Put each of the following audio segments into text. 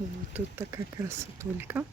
О, тут така красотулька.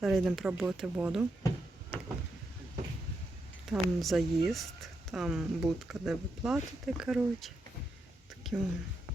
Зараз йдемо пробувати воду. Там заїзд, там будка, де ви платите, коротше.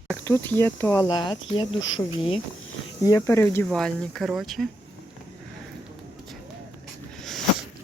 Так, тут є туалет, є душові, є переодівальні, коротше.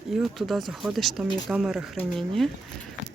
І от туди заходиш, там є камера хранення.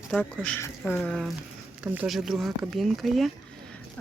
Також е, там теж друга кабінка є.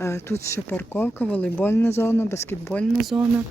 Е, тут ще парковка, волейбольна зона, баскетбольна зона.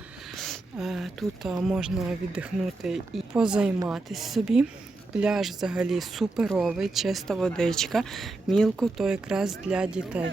Е, тут е, можна віддихнути і позайматися собі. Пляж взагалі суперовий, чиста водичка. Мілко то якраз для дітей.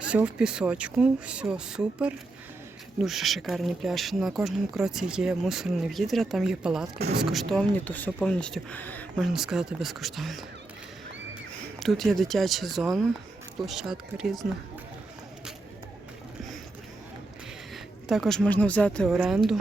Все в пісочку, все супер. Дуже шикарний пляж. На кожному кроці є мусорні відра, там є палатки безкоштовні, то все повністю, можна сказати, безкоштовно. Тут є дитяча зона, площадка різна. Також можна взяти оренду.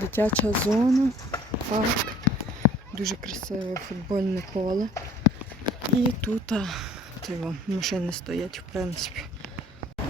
Дитяча зона, парк, дуже красиве футбольне поле. І тут тиво, машини стоять, в принципі.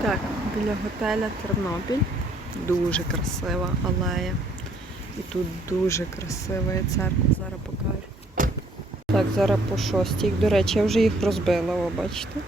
Так, біля готеля Тернопіль. Дуже красива алея. І тут дуже красива церква, зараз покажу. Так, зараз по шостій. До речі, я вже їх розбила, ви бачите?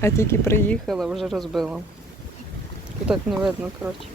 А тільки приїхала, вже розбила. І так не видно, коротше.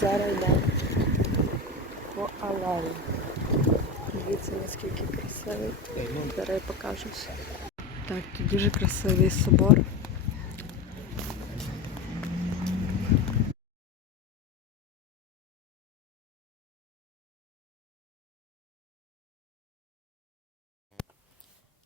Зараз йдемо по алеї. Дивіться, наскільки красивий. Зараз я покажу все. Так, тут дуже красивий собор.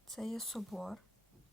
Це є собор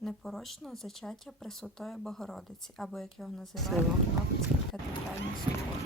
непорочного зачаття Пресвятої Богородиці, або як його називають, Тернопільський катедральний собор.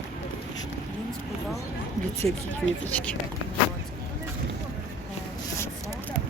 Він збудований квіточки. Е,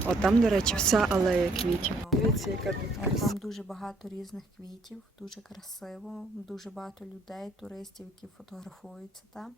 О, там, до речі, вся алея квітів. Дивіться, яка тут Е. Там дуже багато різних квітів, дуже красиво, дуже багато людей, туристів, які фотографуються там.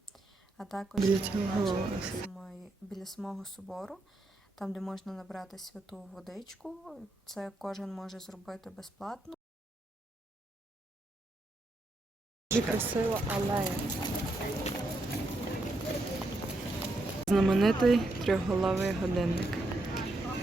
А також біля, самої, біля самого собору, там, де можна набрати святу водичку. Це кожен може зробити безплатно. Дуже красива алея. Знаменитий трьохголовий годинник.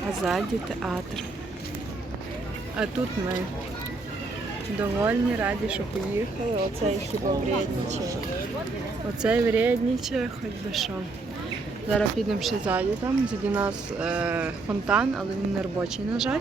А ззаді театр. А тут ми довольні, раді, що поїхали. Оцей хіба вреднічає. Оцей вреднічає, хоч би що. Зараз підемо ще ззаді там. Ззаді нас е, фонтан, але він не робочий, на жаль.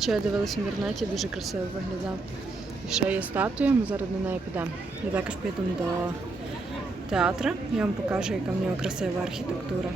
Що я дивилася в інтернеті, дуже красиво виглядав. І ще є статуя, ми зараз до неї підемо. Я також підемо до театру. Я вам покажу, яка в нього красива архітектура.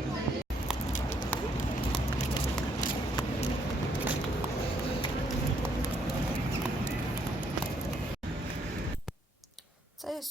Це є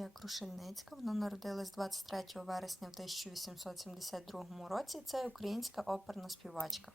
Соломія Крушельницька. Вона народилась 23 вересня в 1872 році. Це українська оперна співачка.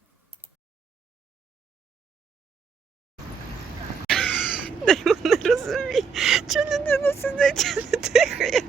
Не розумію, чого людина сидить, не дихає.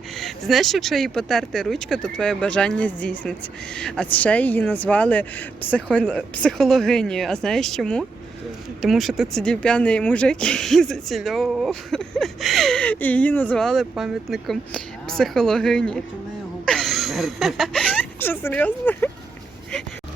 Знаєш, якщо їй потерти ручку, то твоє бажання здійсниться. А ще її назвали психо... психологинею. А знаєш чому? Тому що тут сидів п'яний мужик і зацільовував. І її назвали пам'ятником психологині. Що серйозно?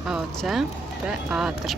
А оце театр.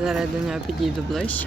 Зараз я до нього підійду ближче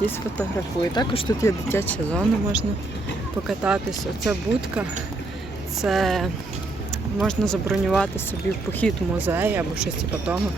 і сфотографую. Також тут є дитяча зона, можна покататися. Оця будка це можна забронювати собі в похід в музей або щось типу того.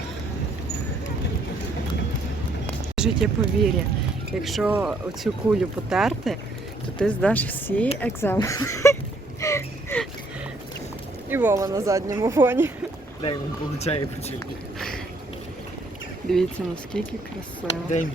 Життя повір'я. Якщо оцю кулю потерти, то ти здаш всі екзамени. І Вова на задньому фоні. Дай він получає почерки. Дивіться, наскільки красиво. Дай йому.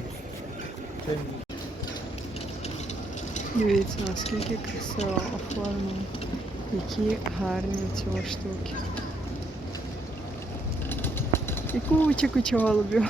Дивіться, наскільки красиво оформлено. Які гарні ось штуки. І куча куча голубів.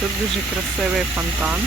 Тут дуже красивий фонтан.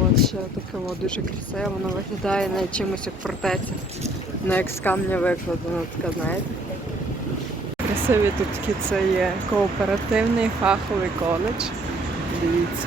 От ще таке дуже красиве, воно виглядає навіть чимось як фортеця. Не як з камня викладено, така, знаєте. Красиві тут такі це є кооперативний фаховий коледж. Дивіться.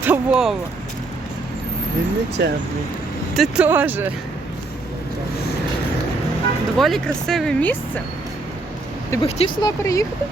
Та Вова. Він не чемний. Ти теж. Доволі красиве місце. Ти би хотів сюди переїхати?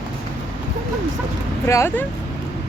Правда?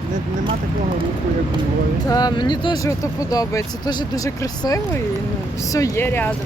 Не, нема такого руху, як у Львові. Та мені теж ото подобається. Теж дуже красиво і ну, все є рядом.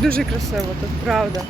Дуже красиво тут, правда.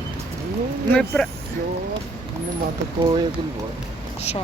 Ну, Ми пр- все, нема такого, як у Львові. Що?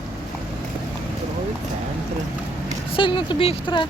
Торгові центри. Сильно тобі їх треба?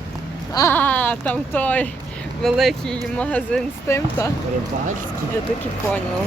А, там той великий магазин з тим, так? Рибальські. Я так і поняла.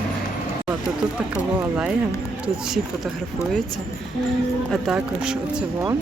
От, тут така алея, тут всі фотографуються, а також оцево,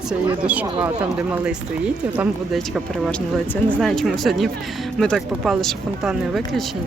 це є душова, там де малий стоїть, а там водичка переважно литься. Я не знаю, чому сьогодні ми так попали, що фонтани виключені,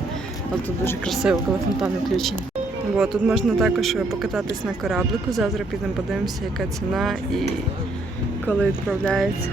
але тут дуже красиво, коли фонтани включені. Во, тут можна також покататись на кораблику. Завтра підемо подивимося, яка ціна і коли відправляється.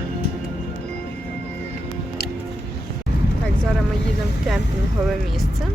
Так, зараз ми їдемо в кемпінгове місце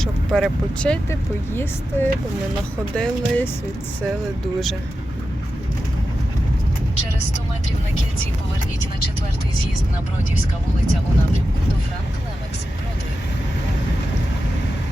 щоб перепочити, поїсти, бо ми находились від сили дуже. Через 100 метрів на кільці поверніть на четвертий з'їзд на Бродівська вулиця у напрямку до Франк Лемекс Бродвей.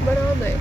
Бороди.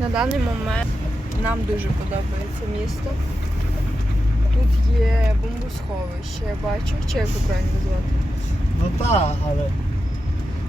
На даний момент нам дуже подобається місто. Тут є бомбосховище, я бачу, чи як правильно назвати. Ну так, але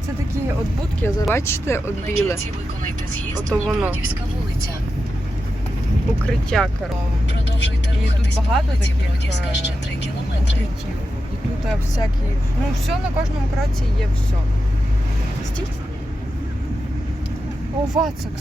Це такі от будки, бачите, от біле. Ото воно. Укриття корова. І тут багато таких, е, ще 3 кілометри. укриттів. І тут е, всякі. Ну, все на кожному кроці є все. Стіть. О, Вацак,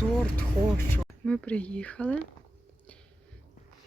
торт хочу. Ми приїхали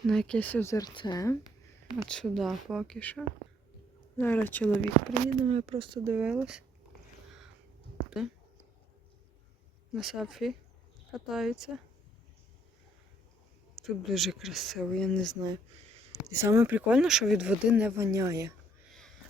на якесь озерце. От сюди поки що. Зараз чоловік приїде, я просто дивилась. Де? На селфі катаються. Тут дуже красиво, я не знаю. І саме прикольне, що від води не воняє.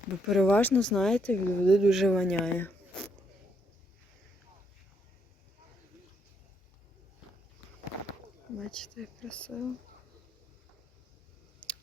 Бо переважно, знаєте, від води дуже воняє. Бачите, як красиво.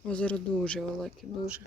Озеро дуже велике, дуже.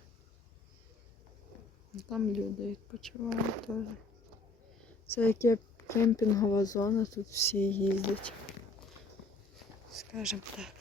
Там люди відпочивають теж. Це яке кемпінгова зона, тут всі їздять. Скажем так.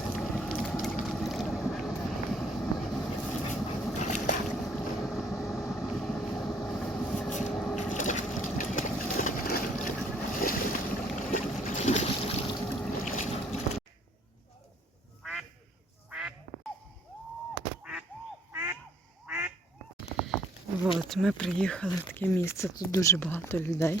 От, ми приїхали в таке місце. Тут дуже багато людей.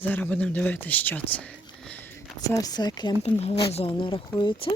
Зараз будемо дивитися, що це. Це все кемпінгова зона рахується.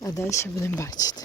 А далі будемо бачити.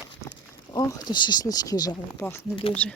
Ох, тут шашлички жарять, пахне дуже.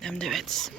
Будемо дивитися.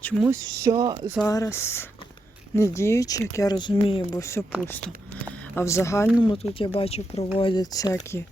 Чомусь все зараз не діюче, як я розумію, бо все пусто. А в загальному тут я бачу проводять всякі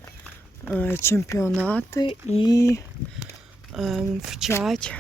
е, чемпіонати і вчать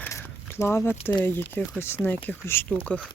плавати якихось на якихось штуках.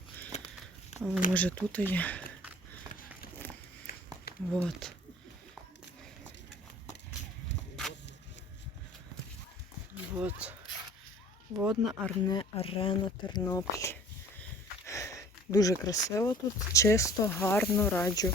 Може тут є. Вот. Вот. Водна арне, арена Тернопіль. Дуже красиво тут, чисто, гарно, раджу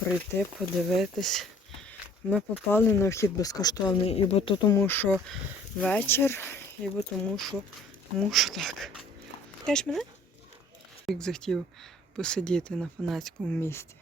прийти, подивитись. Ми попали на вхід безкоштовний, бо то тому, що вечір, і бо тому, що що так. Теж мене? Як захотів посидіти на фанатському місці.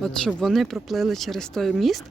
От щоб вони проплили через той міст,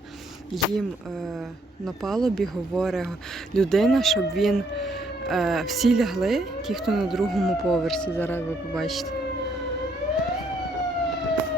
їм е, на палубі говорить людина, щоб він е, всі лягли, ті, хто на другому поверсі, зараз ви побачите.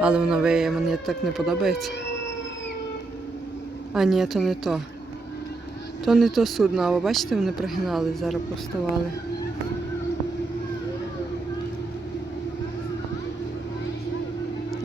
Але воно виє, мені так не подобається. А ні, то не то. То не то судно, але бачите, вони пригинали, зараз повставали.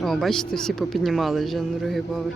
О, бачите, всі попіднімали вже на другий поверх.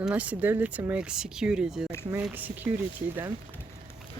На нас і дивляться ми як security. Так, ми як security йдемо.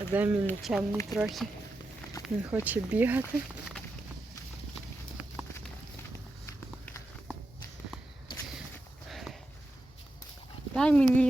А де мій не трохи. Він хоче бігати.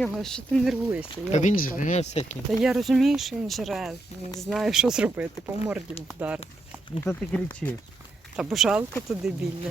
Його, що ти нервуєшся? Та він жре всякий. Та я розумію, що він жре. Не знаю, що зробити, по морді вдарити. Ну то ти кричиш. Та бо жалко то дебільне.